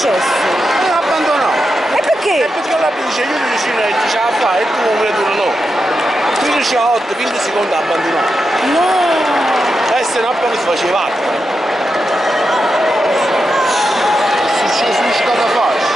successo? E eh, abbandonato. E perché? E perché la dice io dicevo e eh, ce la fa e tu non vuoi dire no. 15 a 8, 20 secondi abbandonato. No! E se no poi si faceva. Successo, non c'è da fare.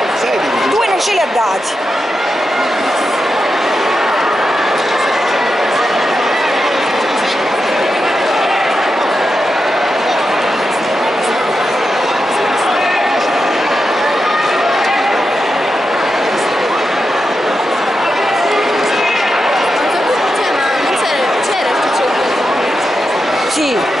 России.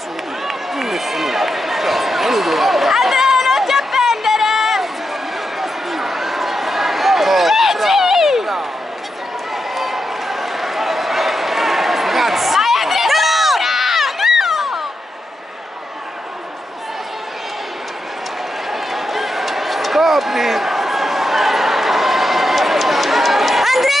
Andrea!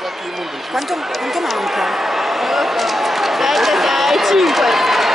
Bobni Quanto, quanto manca? 7, 6, 5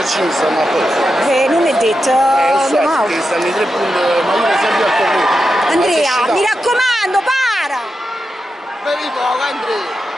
a stanno a posto. Eh, non è detto. Eh, so, no. che stanno i tre punti, ma uno sempre al. Andrea, mi raccomando, para! Bevi poco, Andrea.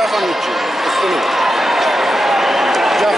Già fanno il giro, questo no. Già.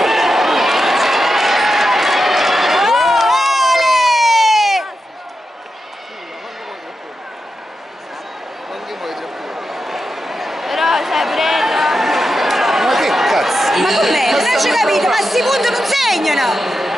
Ma che cazzo? Ma com'è? Non ci capito, ma sti punti non segnano!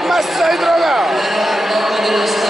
Ma stai drogato!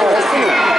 That's what